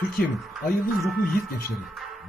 Türkiye'nin ayıldız ruhlu yiğit gençleri,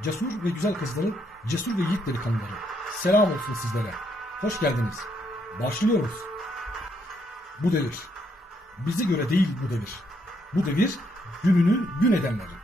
cesur ve güzel kızları, cesur ve yiğit delikanlıları. Selam olsun sizlere. Hoş geldiniz. Başlıyoruz. Bu devir. Bize göre değil bu devir. Bu devir gününü gün edenleri.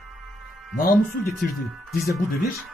Namusu getirdi dize bu devir.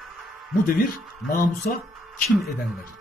Bu devir namusa kin edenleri.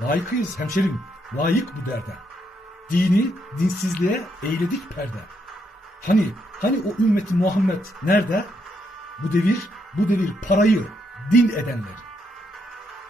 Layıkıyız hemşerim, layık bu derde. Dini dinsizliğe eğledik perde. Hani, hani o ümmeti Muhammed nerede? Bu devir, bu devir parayı din edenler.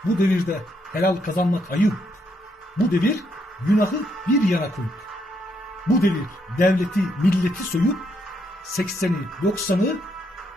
Bu devirde helal kazanmak ayıp. Bu devir günahı bir yana koyup. Bu devir devleti, milleti soyup 80'i, 90'ı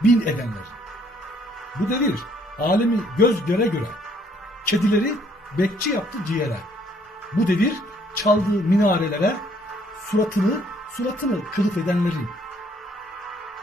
bin edenler. Bu devir alemi göz göre göre kedileri bekçi yaptı ciğere. Bu devir çaldığı minarelere suratını suratını kılıf edenlerin.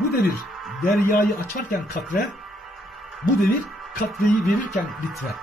Bu devir deryayı açarken katre, bu devir katreyi verirken litre.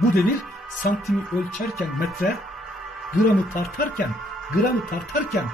Bu devir santimi ölçerken metre, gramı tartarken, gramı tartarken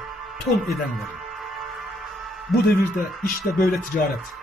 ton edenlerin. Bu devirde işte böyle ticaret.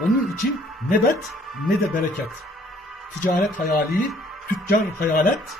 Onun için ne bet ne de bereket. Ticaret hayali, tüccar hayalet,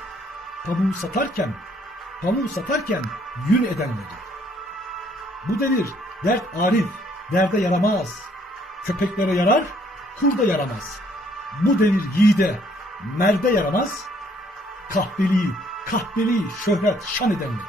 pamuğu satarken, pamuğu satarken yün edenleri. Bu devir dert arif, derde yaramaz. Köpeklere yarar, kurda yaramaz. Bu devir yiğide, merde yaramaz. Kahveliği, kahveliği şöhret, şan edenler.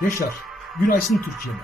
Gençler, günaysın Türkiye'me.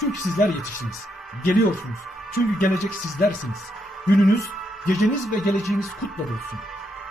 Çünkü sizler yetiştiniz. Geliyorsunuz. Çünkü gelecek sizlersiniz. Gününüz, geceniz ve geleceğiniz kutlu olsun.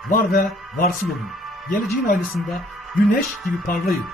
Var ve varsıl olun. Geleceğin aynısında güneş gibi parlayın.